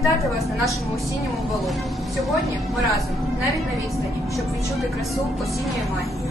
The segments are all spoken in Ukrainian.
вітати вас на нашому осінньому балу. Сьогодні ми разом, навіть на відстані, щоб відчути красу осінньої магії.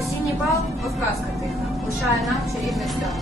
Осінній бал, мов тиха, лишає нам чарівний стан.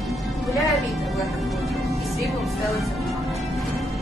Гуляє вітер в легких лутрах і світлом стелиться.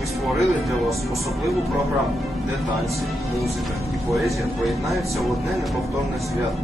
Ми створили для вас особливу програму, де танці, музика і поезія поєднаються в одне неповторне свято.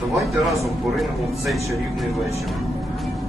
Давайте разом поринемо в цей чарівний вечір.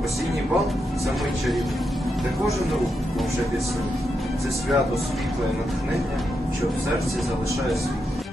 Осінній бал це мить чарівний, де кожен рух мов вже пісень. Це свято світло і натхнення, що в серці залишає світ.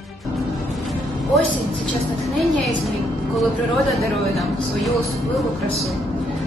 Осінь це час натхнення і змін, коли природа дарує нам свою особливу красу.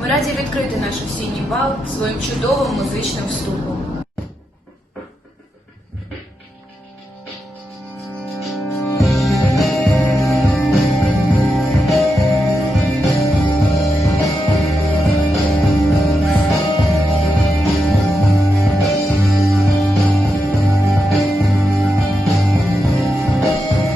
Ми раді відкрити наш осінній бал своїм чудовим музичним вступом.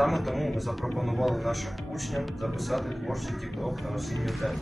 Саме тому ми запропонували нашим учням записати творчий тік-ток на осінню тему.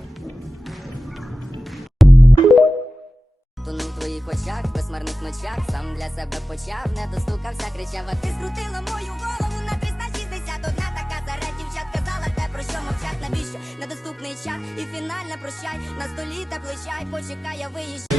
Тону в твоїх очах, в безмарних ночах, сам для себе почав, не достукався, кричав, а ти скрутила мою голову на 360 Одна така заря дівчат казала те, про що мовчать, навіщо недоступний час і фінальне прощай, на столі теплий чай, почекай, я виїжджаю.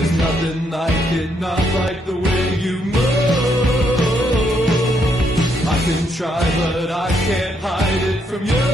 can try, but I can't hide it from you.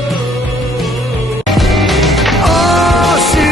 Oh, she,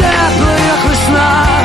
deathly Krishna.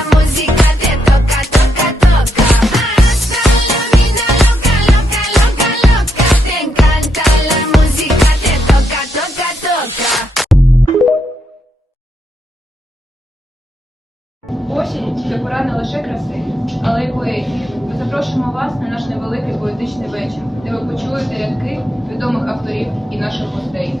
Осінь це не лише краси, але й поезії. Ми запрошуємо вас на наш невеликий поетичний вечір, де ви почуєте рядки відомих авторів і наших гостей.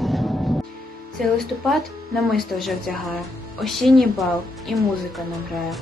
Цей листопад намисто вже вдягає, осінній бал і музика нам грає.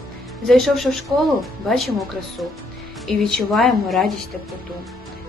Зайшовши в школу, бачимо красу і відчуваємо радість теплоту.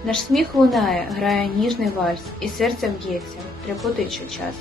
Наш сміх лунає, грає ніжний вальс, і серце б'ється, трепотить щочас.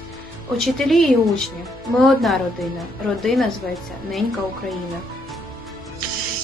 Учителі і учні, ми одна родина, родина зветься Ненька Україна.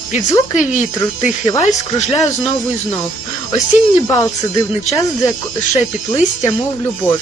Під звуки вітру тихий вальс кружляє знову і знов. Осінній бал це дивний час, де шепіт листя, мов любов.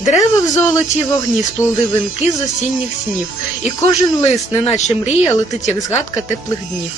Дерева в золоті вогні сплели вінки з осінніх снів, і кожен лист, неначе мрія, летить, як згадка теплих днів.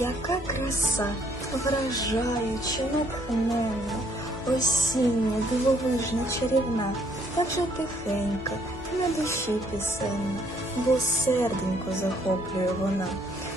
Яка краса, вражаюча, натхненна, осіння, дивовижна, чарівна, так же тихенька, на душі пісенна, бо серденько захоплює вона.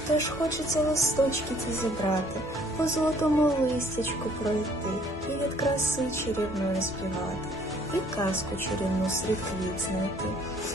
Тож хочеться листочки ці зібрати, по золотому листячку пройти, і від краси чарівної співати, і казку чарівну серед квіт знайти.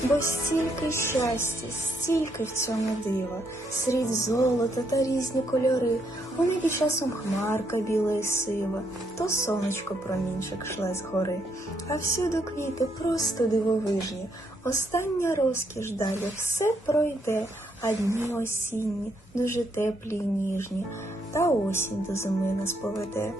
Бо стільки щастя, стільки в цьому дива, серед золота та різні кольори, у небі часом хмарка біла і сива, то сонечко промінчик шле з гори, а всюди квіти просто дивовижні. Остання розкіш далі все пройде, а дні осінні, дуже теплі й ніжні, та осінь до зими нас поведе.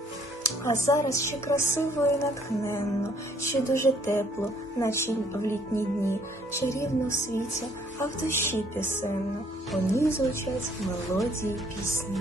А зараз ще красиво і натхненно, ще дуже тепло, наче в літні дні, чарівно в світі, а в душі пісенно, вони звучать мелодії пісні.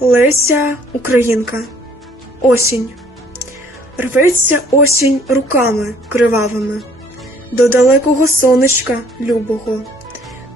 Леся Українка. Осінь. Рветься осінь руками кривавими до далекого сонечка любого.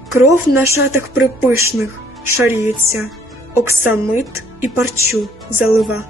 Кров на шатах припишних шаріється, оксамит і парчу залива.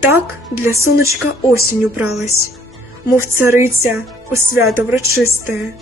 Так для сонечка осінь убралась, мов цариця у свято врочисте,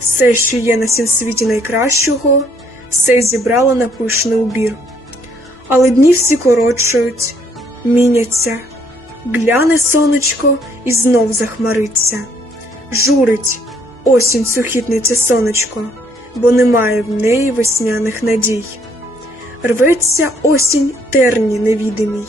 все, що є на сім світі найкращого, все зібрала на пишний убір. Але дні всі коротшають, міняться, гляне сонечко і знов захмариться. Журить осінь сухітниця сонечко, бо немає в неї весняних надій. Рветься осінь терні невідимій,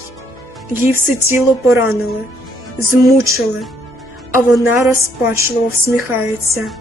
їй все тіло поранили, змучили, а вона розпачливо всміхається.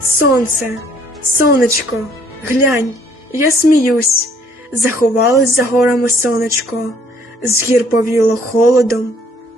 Сонце, сонечко, глянь, я сміюсь, заховалось за горами сонечко, з гір повіло холодом,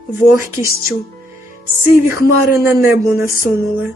вогкістю, сиві хмари на небо насунули.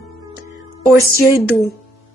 Ось я йду,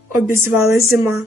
обізвалась зима.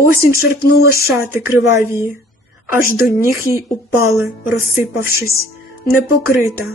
Осінь черпнула шати кривавії, аж до ніг їй упали, розсипавшись, непокрита,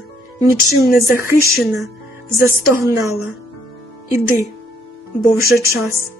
нічим не захищена, застогнала. Іди, бо вже час.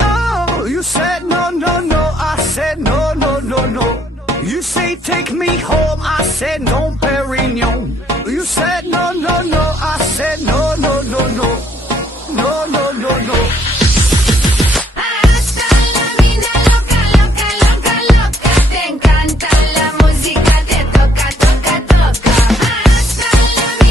Oh, you said no, no, no. I said no, no, no, no. You say take me home. I said no,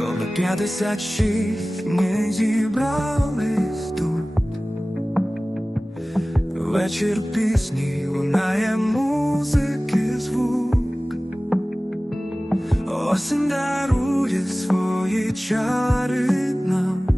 Чтобы 56 ми зібрались тут. Вечір пісні лунає музики звук. Осінь дарує свої чари нам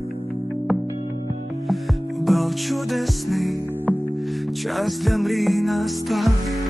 Бал чудесний, час для мрій настав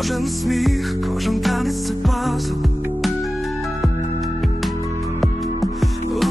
Кожен сміх, кожен танець це пазл.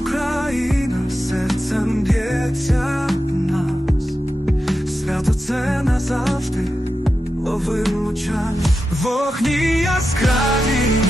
Україна серцем б'ється нас. Свято це назавжди ловимо час. Вогні яскраві,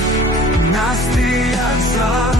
настрій як завжди.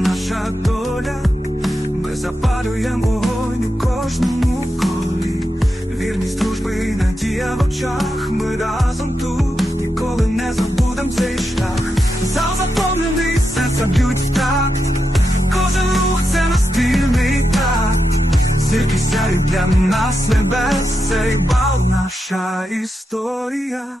Сяють для нас небес. Цей бал наша історія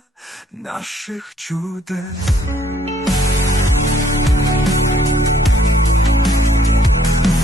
наших чудес.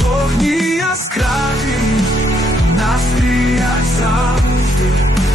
Вогні яскраві, нас як завжди.